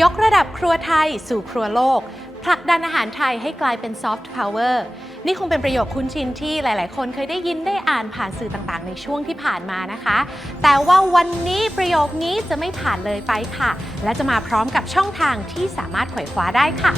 ยกระดับครัวไทยสู่ครัวโลก ผลักดันอาหารไทยให้กลายเป็นซอฟต์พาวเวอร์นี่คงเป็นประโยคคุ้นชินที่หลาย ๆ คนเคยได้ยินได้อ่านผ่านสื่อต่าง ๆ ในช่วงที่ผ่านมานะคะ แต่ว่าวันนี้ประโยคนี้จะไม่ผ่านเลยไปค่ะ และจะมาพร้อมกับช่องทางที่สามารถขว่คว้าได้ค่ะ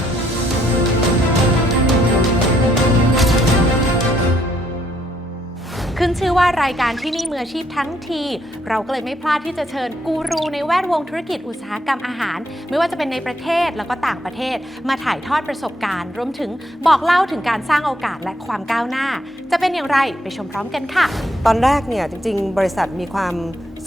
ขึ้นชื่อว่ารายการที่นี่มืออาชีพทั้งที เราก็เลยไม่พลาดที่จะเชิญกูรูในแวดวงธุรกิจอุตสาหกรรมอาหาร ไม่ว่าจะเป็นในประเทศแล้วก็ต่างประเทศ มาถ่ายทอดประสบการณ์ รวมถึงบอกเล่าถึงการสร้างโอกาสและความก้าวหน้า จะเป็นอย่างไรไปชมพร้อมกันค่ะ ตอนแรกเนี่ยจริง ๆ บริษัทมีความ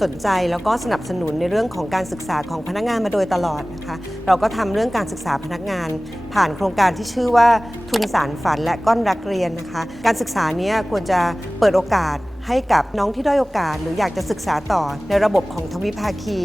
สนใจแล้วก็สนับสนุนในเรื่องของการศึกษาของพนักงานมาโดยตลอดนะคะเราก็ทำเรื่องการศึกษาพนักงาน ผ่านโครงการที่ชื่อว่าทุนสารฝันและก้อนรักเรียนนะคะ การศึกษาเนี้ควรจะเปิดโอกาสให้กับน้องที่ด้อยโอกาส หรืออยากจะศึกษาต่อในระบบของทวิภาคี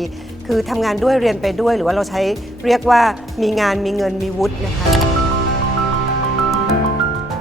คือทำงานด้วยเรียนไปด้วย หรือว่าเราใช้เรียกว่ามีงานมีเงินมีวุฒินะคะ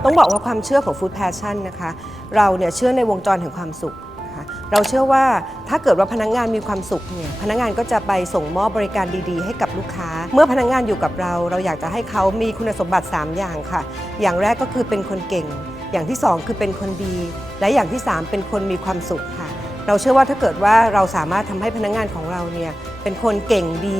ต้องบอกว่าความเชื่อของ Food Passion นะคะ เราเนี่ยเชื่อในวงจรแห่งความสุข นะคะเราเชื่อว่าถ้าเกิดว่าพนักงานมีความสุขเนี่ยพนักงานก็จะไปส่งมอบบริการดีๆ ให้กับลูกค้า เมื่อพนักงานอยู่กับเรา เราอยากจะให้เขามีคุณสมบัติ 3 อย่างค่ะ อย่างแรกก็คือเป็นคนเก่ง อย่างที่ 2 คือเป็นคนดี และอย่างที่ 3 เป็นคนมีความสุขค่ะ เราเชื่อว่าถ้าเกิดว่าเราสามารถทำให้พนักงานของเราเนี่ยเป็นคนเก่งดี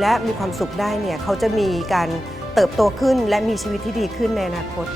และมีความสุขได้เนี่ยเขาจะมีการเติบโตขึ้นและมีชีวิตที่ดีขึ้นในอนาคต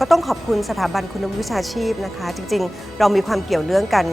ก็ต้องขอบคุณสถาบันคุณวิชาชีพนะคะ จริงๆ เรามีความเกี่ยวเนื่องกัน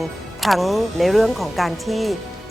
ทั้งในเรื่องของการที่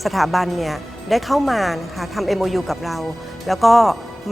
สถาบันเนี่ยได้เข้ามานะคะทำ MOU กับเรา แล้วก็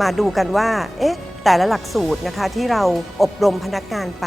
มาดูกันว่าเอ๊ะแต่ละหลักสูตรนะคะที่เราอบรมพนักงานไป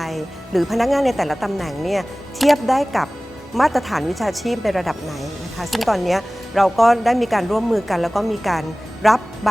หรือพนักงานในแต่ละตำแหน่งเนี่ยเทียบได้กับมาตรฐานวิชาชีพในระดับไหนนะคะ ซึ่งตอนนี้เราก็ได้มีการร่วมมือกัน แล้วก็มีการ รับใบ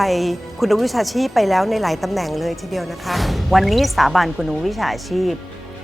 คุณวิชาชีพไปแล้วในหลายตำแหน่งเลยทีเดียวนะคะ วันนี้สถาบันคุณวิชาชีพ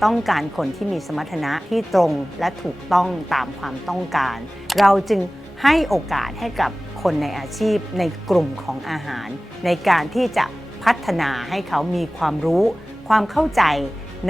ต้องการคนที่มีสมรรถนะที่ตรงและถูกต้องตามความต้องการ เราจึงให้โอกาสให้กับคนในอาชีพในกลุ่มของอาหาร ในการที่จะพัฒนาให้เขามีความรู้ ความเข้าใจ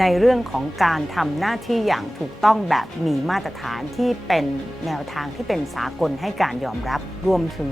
ในเรื่องของการทำหน้าที่อย่างถูกต้องแบบมีมาตรฐานที่เป็นแนวทางที่เป็นสากลให้การยอมรับรวมถึง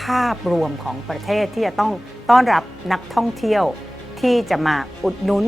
ภาพรวมของประเทศที่จะต้องต้อนรับนักท่องเที่ยวที่จะมาอุดหนุน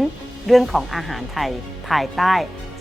เรื่องของอาหารไทยภายใต้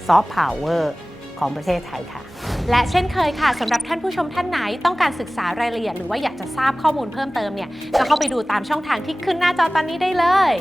ซอฟต์พาวเวอร์ของประเทศไทยค่ะ และเช่นเคยค่ะสำหรับท่านผู้ชมท่านไหนต้องการศึกษารายละเอียดหรือว่าอยากจะทราบข้อมูลเพิ่มเติมเนี่ยก็เข้าไปดูตามช่องทางที่ขึ้นหน้าจอตอนนี้ได้เลย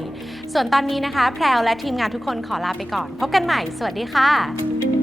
ส่วนตอนนี้นะคะ แพรวและทีมงานทุกคนขอลาไปก่อน พบกันใหม่ สวัสดีค่ะ